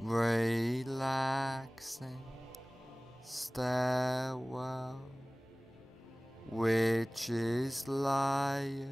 relaxing stairwell which is layered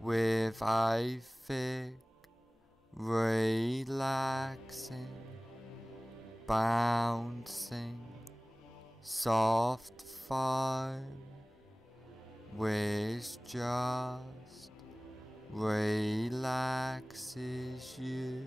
with thick, relaxing, bouncing, soft foam which just relaxes you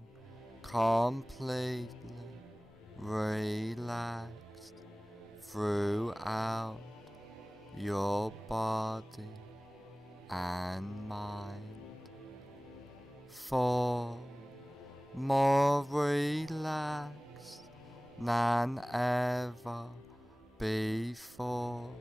completely relaxed throughout your body and mind. Four, more relaxed than ever before,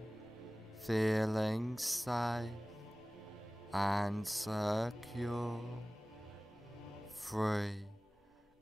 feeling safe and secure, free,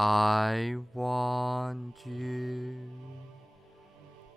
I want you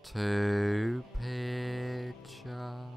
to picture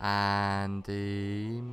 and imagine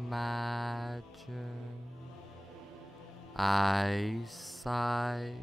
I safe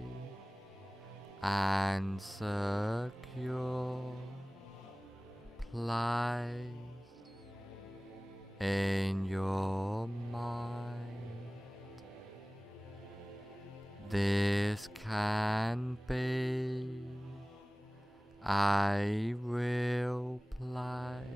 and secure place in your mind. This can be. I will place,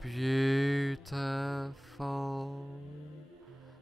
beautiful,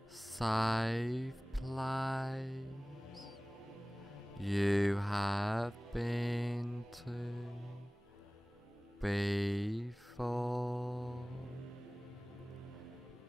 safe place you have been to before,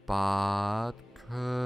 but could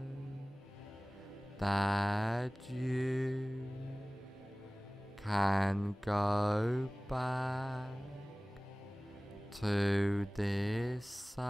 that you can go back to this safe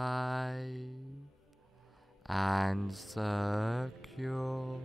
and secure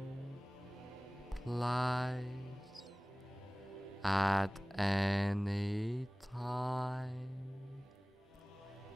place at any time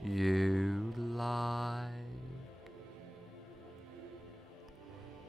you like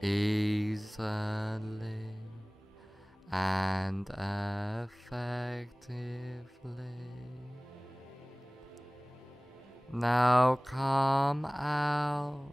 easily and effectively. Now come out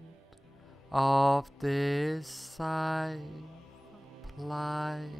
of this safe place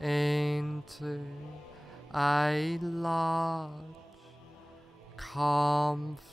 into a large, comfortable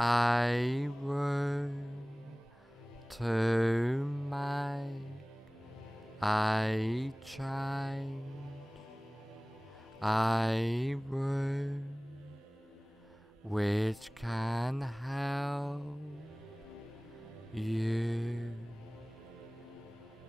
a room to my a change, a room which can help you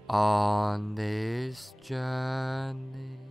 on this journey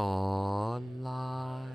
for life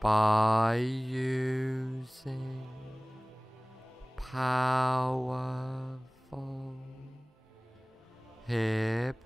by using powerful hypnotic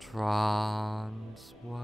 trance work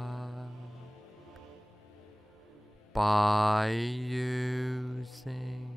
by using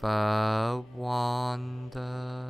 the wonderful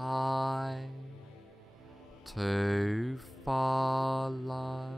time to follow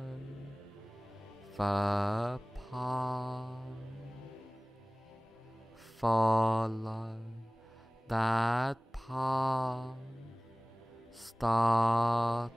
the path. Follow that path starting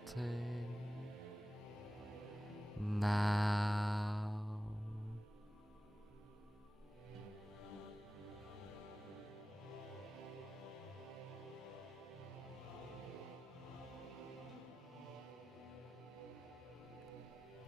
now.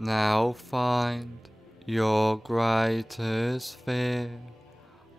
Now find your greatest fear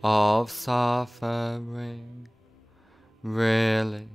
of suffering. Really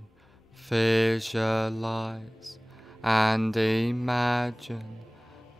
visualize and imagine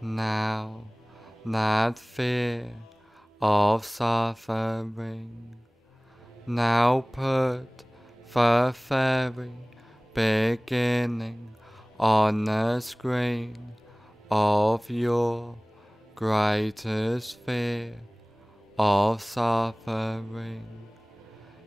now that fear of suffering. Now put the very beginning on the screen of your greatest fear of suffering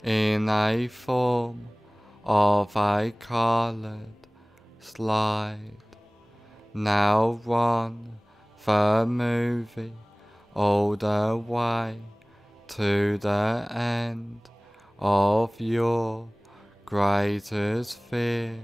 in a form of a colored slide. Now run the movie all the way to the end of your greatest fear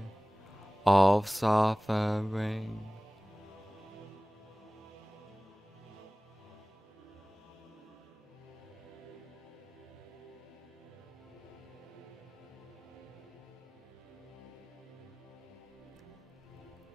of suffering.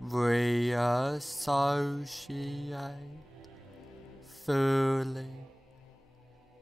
reassociate fully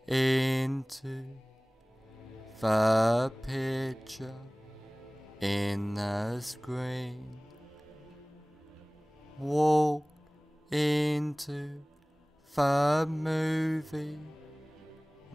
into the picture in the screen. Walk into the movie.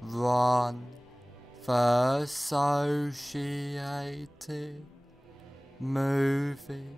Run the associated movie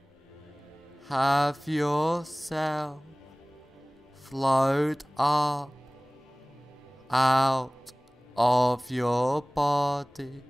have yourself float up out of your body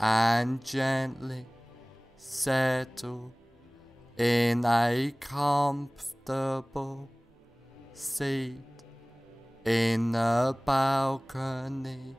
and gently settle in a comfortable seat in the balcony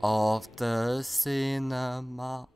of the cinema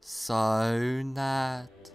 so that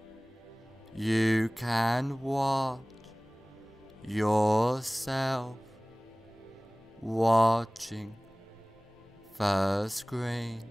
you can watch yourself watching the screen.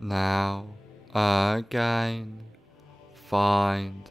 Now again, find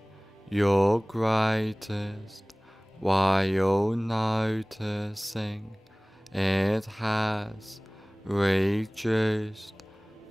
your greatest while noticing it has reduced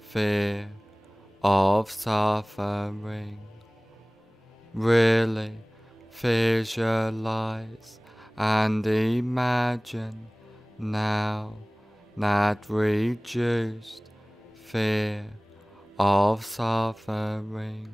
fear of suffering. Really visualize and imagine now that reduced fear of suffering.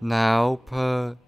Now put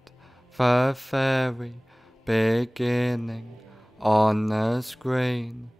the very beginning on the screen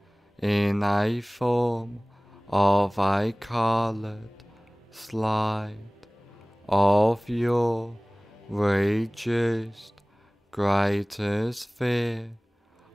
in a form of a colored slide of your reduced greatest fear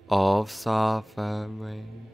of suffering.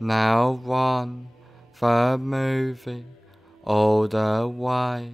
Now run the movie all the way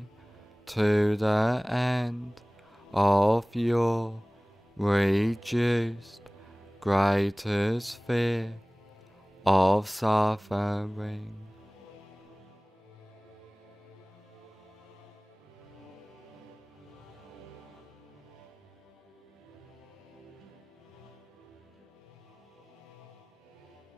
to the end of your reduced greatest fear of suffering.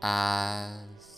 As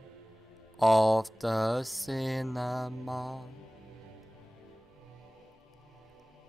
of the cinema.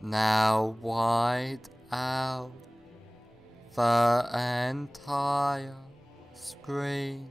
Now wide out the entire screen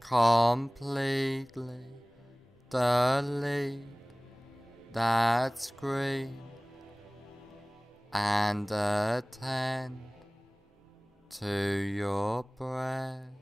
completely delete that screen and attend to your breath.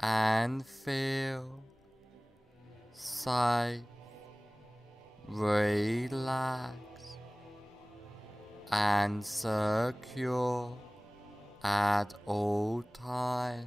and feel safe, relaxed, and secure at all times.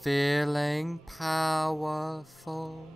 Feeling powerful,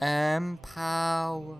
empowered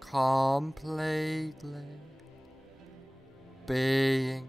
completely, being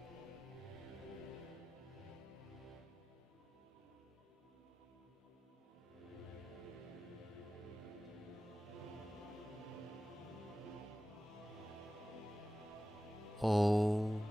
All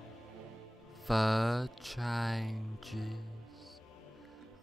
the changes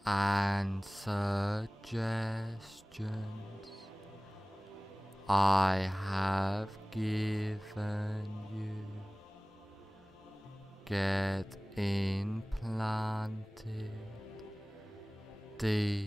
and suggestions I have given you. Get implanted deep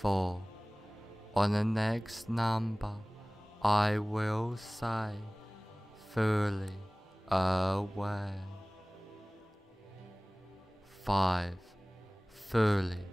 4. On the next number, I will say fully aware. 5. Fully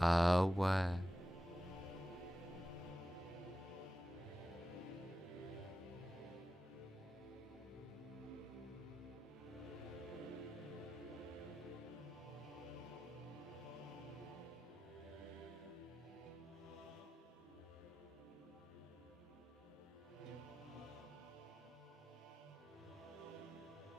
aware.